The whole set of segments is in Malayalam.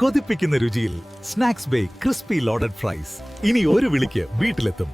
കൊതിപ്പിക്കുന്ന രുചിയിൽ snacks bay crispy loaded fries. ഇനി ഒരു വിളിക്ക് വീട്ടിലെത്തും.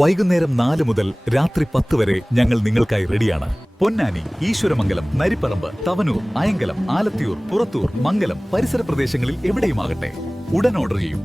വൈകുന്നേരം നാല് മുതൽ രാത്രി പത്ത് വരെ ഞങ്ങൾ നിങ്ങൾക്കായി റെഡിയാണ്. പൊന്നാനി ഈശ്വരമംഗലം നരിപ്പറമ്പ് തവനൂർ അയങ്കലം ആലത്തിയൂർ പുറത്തൂർ മംഗലം പരിസര പ്രദേശങ്ങളിൽ എവിടെയുമാകട്ടെ. ഉടൻ ഓർഡർ ചെയ്യും.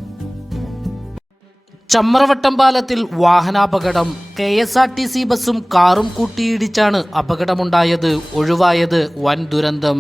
ചമ്രവട്ടം പാലത്തിൽ വാഹനാപകടം. K S R T C ബസ്സും കാറും കൂട്ടിയിടിച്ചാണ് അപകടമുണ്ടായത്. ഒഴിവായത് വൻ ദുരന്തം.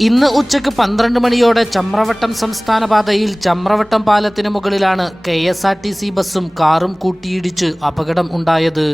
ഇന്ന് ഉച്ചയ്ക്ക് പന്ത്രണ്ട് മണിയോടെ ചമ്രവട്ടം സംസ്ഥാന പാതയിൽ ചമ്രവട്ടം പാലത്തിന് മുകളിലാണ് K S R T C ബസ്സും കാറും കൂട്ടിയിടിച്ച് അപകടം ഉണ്ടായത്.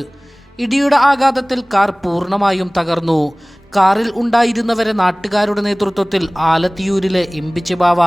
ഇടിയുടെ ആഘാതത്തിൽ കാർ പൂർണമായും തകർന്നു. കാറിൽ ഉണ്ടായിരുന്നവരെ നാട്ടുകാരുടെ നേതൃത്വത്തിൽ ആലത്തിയൂരിലെ ഇമ്പിച്ചിബാവ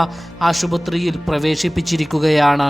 ആശുപത്രിയിൽ പ്രവേശിപ്പിച്ചിരിക്കുകയാണ്.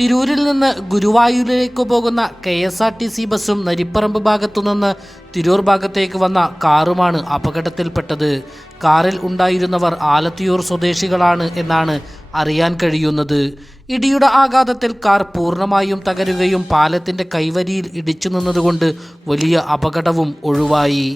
തിരൂരിൽ നിന്ന് ഗുരുവായൂരിലേക്ക് പോകുന്ന K S R T C ബസ്സും നരിപ്പറമ്പ് ഭാഗത്തുനിന്ന് തിരൂർ ഭാഗത്തേക്ക് വന്ന കാറുമാണ് അപകടത്തിൽപ്പെട്ടത്. കാറിൽ ഉണ്ടായിരുന്നവർ ആലത്തിയൂർ സ്വദേശികളാണ് എന്നാണ് അറിയാൻ കഴിയുന്നത്. ഇടിയുടെ ആഘാതത്തിൽ കാർ പൂർണമായും തകരുകയും പാലത്തിന്റെ കൈവരിയിൽ ഇടിച്ചു നിന്നതുകൊണ്ട് വലിയ അപകടവും ഒഴിവായി.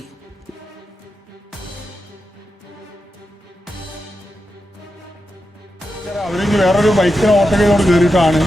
അവരെങ്കിൽ വേറൊരു ബൈക്കിന് ഓട്ടോയിലോട് കയറിയിട്ടാണ്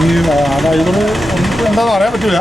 ഈ അതായത് എന്താണെന്ന് പറ്റില്ല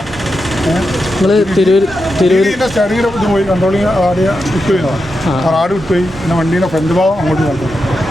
നിങ്ങൾ തിരൂർ തിരൂർ ഇതിന്റെ സ്റ്റഡിയുടെ ഇത് പോയി കൺട്രോളിങ് ആദ്യം വിട്ടുപോയതാണ് ആ. റാഡ് വിട്ടുപോയി പിന്നെ വണ്ടീന്റെ ഫ്രണ്ട് ഭാഗം അങ്ങോട്ട് കണ്ടു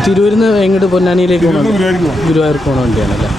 തിരൂരിൽ നിന്ന് എങ്ങോട്ട് പൊന്നാനിയിലേക്ക് പോകണം? ഗുരുവായൂർക്ക് പോകും പോകണ വണ്ടിയാണല്ലേ?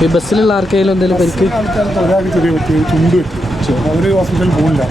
ഈ ബസ്സിലുള്ള ആർക്കെങ്കിലും എന്തെങ്കിലും പരിക്ക്? ഒരാൾക്ക് ചെറിയ പറ്റി ചുണ്ട് പറ്റി. അവർ ഹോസ്പിറ്റലിൽ പോകില്ല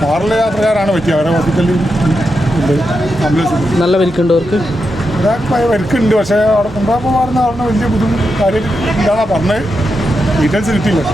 കാറിലെ യാത്രക്കാരാണ് പറ്റിയത് അവരെ ഹോസ്പിറ്റലിൽ ഉണ്ട്. ആംബുലൻസ് നല്ല പരിക്കുണ്ടവർക്ക് ഒരാൾക്ക് ഭയ- വരക്കുണ്ട്. പക്ഷേ അവിടെ കൊണ്ടുപോകാൻ മാറുന്ന പറഞ്ഞ വലിയ ബുദ്ധിമുട്ട് കാര്യം ഇല്ലാന്നാ പറഞ്ഞത്. ഡീറ്റെയിൽസ് കിട്ടിയില്ല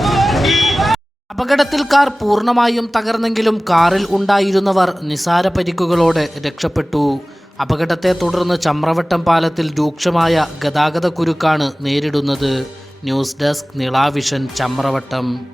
അപകടത്തിൽ കാർ പൂർണമായും തകർന്നെങ്കിലും കാറിൽ ഉണ്ടായിരുന്നവർ നിസാര പരിക്കുകളോടെ രക്ഷപ്പെട്ടു. അപകടത്തെ തുടർന്ന് ചമ്രവട്ടം പാലത്തിൽ രൂക്ഷമായ ഗതാഗത കുരുക്കാണ് നേരിടുന്നത്. News desk Nila vision Chamravattam.